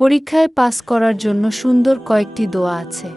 পরীক্ষায় পাস করার জন্য সুন্দর কয়েকটি দোয়া আছে।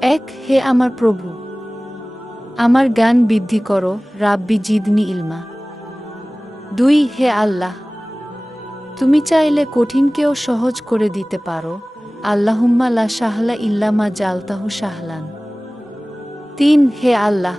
এক, হে আমার প্রভু, আমার জ্ঞান বৃদ্ধি করো, রাব্বি জিদনি ইলমা। দুই, হে আল্লাহ, তুমি চাইলে কঠিনকেও সহজ করে দিতে পারো, আল্লাহুম্মা লা সাহলা ইল্লামা জালতাহু শাহলান। তিন, হে আল্লাহ,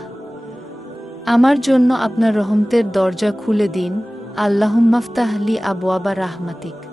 আমার জন্য আপনার রহমতের দরজা খুলে দিন আল্লাহুম্মাফতাহলি আবওয়াবা রাহমাতিক।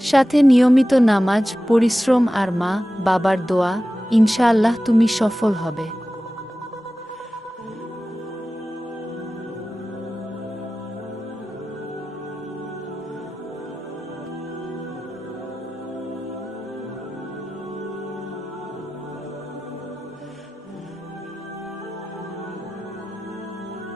সাথে নিয়মিত নামাজ পরিশ্রম আর মা বাবার দোয়া ইনশাআল্লাহ তুমি সফল হবে।